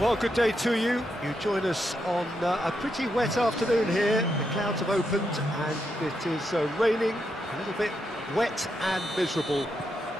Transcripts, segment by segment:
Well, good day to you. You join us on uh, a pretty wet afternoon here. The clouds have opened and it is uh, raining, a little bit wet and miserable.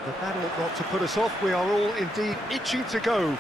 But that ought not to put us off. We are all indeed itching to go.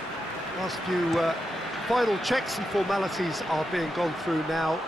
Last few uh, final checks and formalities are being gone through now.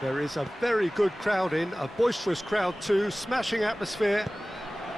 There is a very good crowd in, a boisterous crowd too, smashing atmosphere.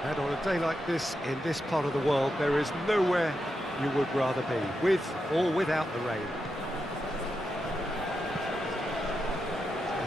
And on a day like this, in this part of the world, there is nowhere you would rather be, with or without the rain.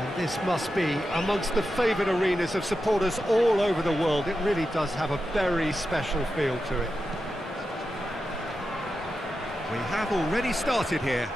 And this must be amongst the favoured arenas of supporters all over the world. It really does have a very special feel to it. We have already started here.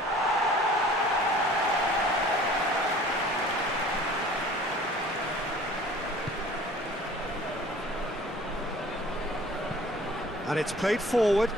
And it's played forward.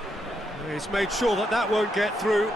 He's made sure that that won't get through.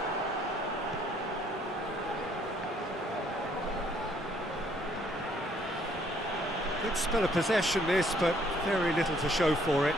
Good spell of possession this, but very little to show for it.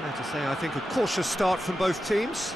Fair to say, I think a cautious start from both teams.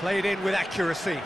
Played in with accuracy.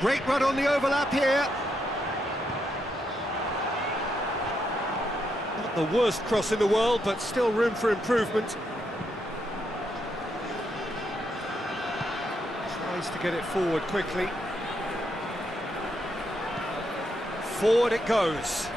Great run on the overlap here. Not the worst cross in the world, but still room for improvement. Tries to get it forward quickly. Forward it goes.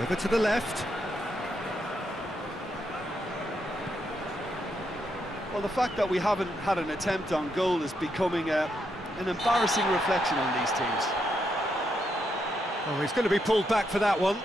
Over to the left. Well, the fact that we haven't had an attempt on goal is becoming a, an embarrassing reflection on these teams. Oh, he's going to be pulled back for that one.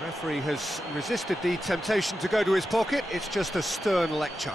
The referee has resisted the temptation to go to his pocket. It's just a stern lecture.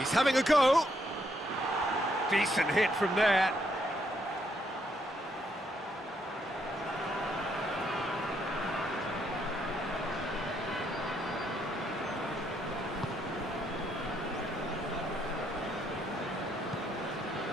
He's having a go. Decent hit from there.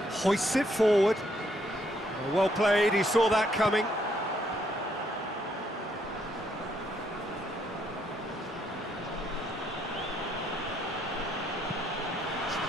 Hoists it forward. Well played, he saw that coming.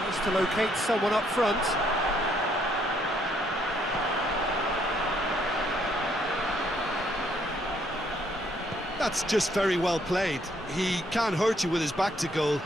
Tries to locate someone up front. That's just very well played. He can't hurt you with his back to goal,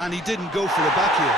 and he didn't go for the back here.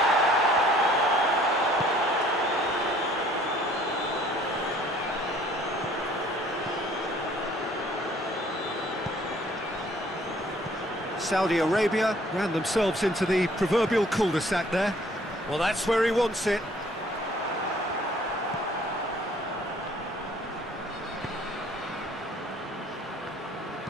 Saudi Arabia ran themselves into the proverbial cul-de-sac there. Well, that's where he wants it.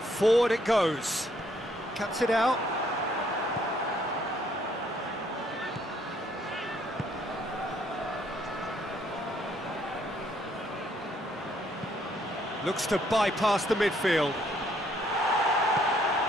Forward it goes. Cuts it out. Looks to bypass the midfield.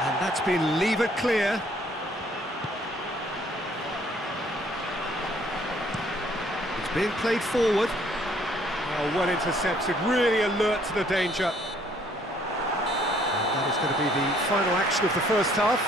And that's been levered clear. It's being played forward. Well, well intercepted, really alert to the danger. And that is going to be the final action of the first half.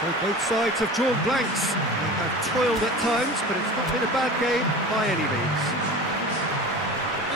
So both sides have drawn blanks. They have toiled at times, but it's not been a bad game by any means.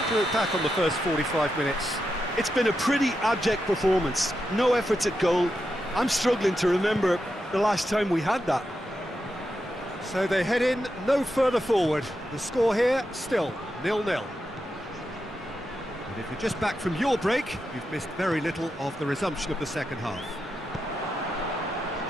To look back on the first 45 minutes. It's been a pretty abject performance. No efforts at goal. I'm struggling to remember the last time we had that. So they head in no further forward. The score here, still nil-nil. And if you're just back from your break, you've missed very little of the resumption of the second half.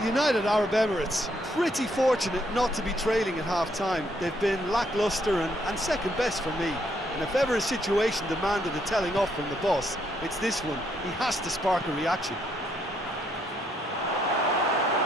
The United Arab Emirates, pretty fortunate not to be trailing at half-time. They've been lacklustre and, and second best for me. And if ever a situation demanded a telling off from the boss, it's this one. He has to spark a reaction.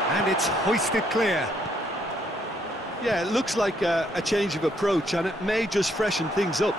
And it's hoisted clear. Yeah, it looks like a, a change of approach, and it may just freshen things up.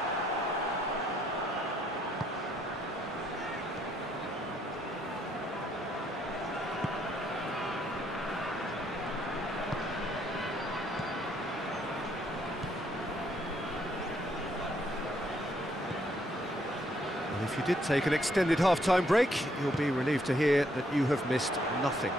If you did take an extended half-time break, you'll be relieved to hear that you have missed nothing.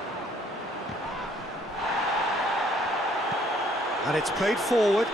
And it's played forward.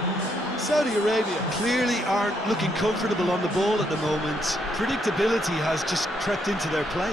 Saudi Arabia clearly aren't looking comfortable on the ball at the moment. Predictability has just crept into their play.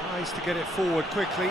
Tries to get it forward quickly.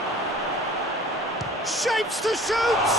Shapes to shoot!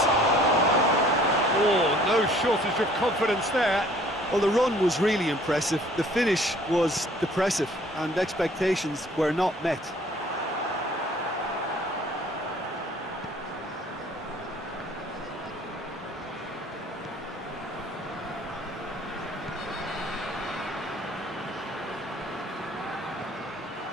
Oh, no shortage of confidence there. Well, the run was really impressive. The finish was depressive, and expectations were not met.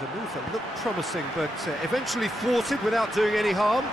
It a move that looked promising, but uh, eventually thwarted without doing any harm.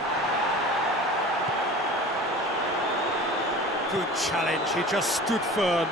Good challenge, he just stood firm.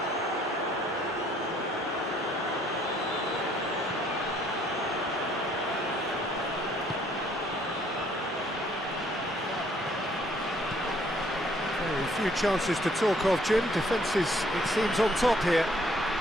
Very few chances to talk of, Jim. Defence is, it seems, on top here.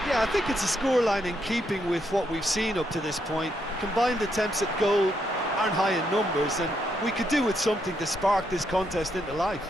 Yeah, I think it's a scoreline in keeping with what we've seen up to this point. Combined attempts at goal aren't high in numbers, and we could do with something to spark this contest into life.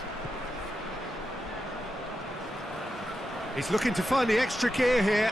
He's looking to find the extra gear here.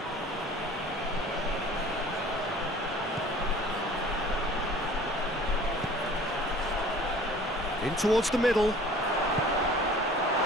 In towards the middle.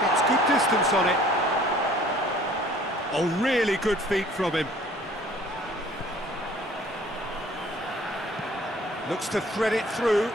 Gets good distance on it. Oh, really good feet from him. Looks to thread it through.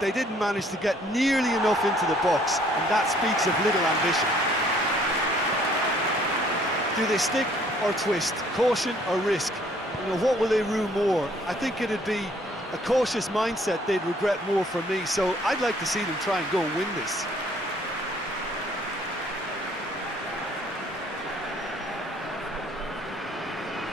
They didn't manage to get nearly enough into the box, and that speaks of little ambition. Do they stick or twist? Caution or risk? You know, what will they rue more? I think it'd be a cautious mindset they'd regret more for me, so I'd like to see them try and go and win this.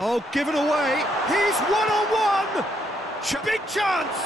Oh, give it away. He's one-on-one. Ch Big chance.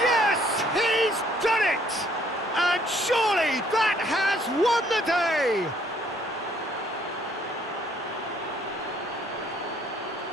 Yes, he's done it. And surely that has won the day.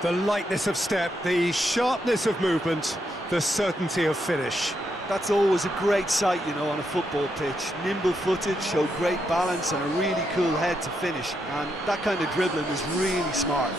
The lightness of step, the sharpness of movement, the certainty of finish. That's always a great sight, you know, on a football pitch. Nimble-footed, showed great balance and a really cool head to finish. And that kind of dribbling is really smart.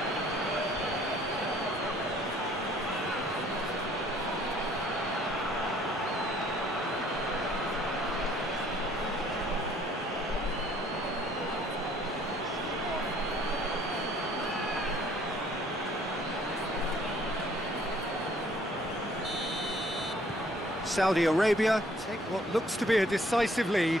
Saudi Arabia take what looks to be a decisive lead.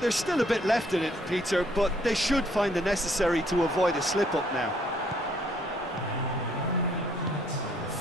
There's still a bit left in it, Peter, but they should find the necessary to avoid a slip-up now.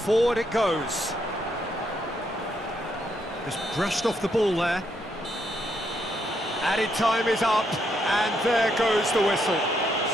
Forward it goes. Just brushed off the ball there. Added time is up, and there goes the whistle.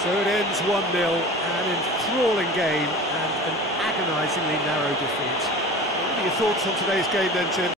So it ends 1-0, an enthralling game and an agonisingly narrow defeat. What are your thoughts on today's game then, Jim?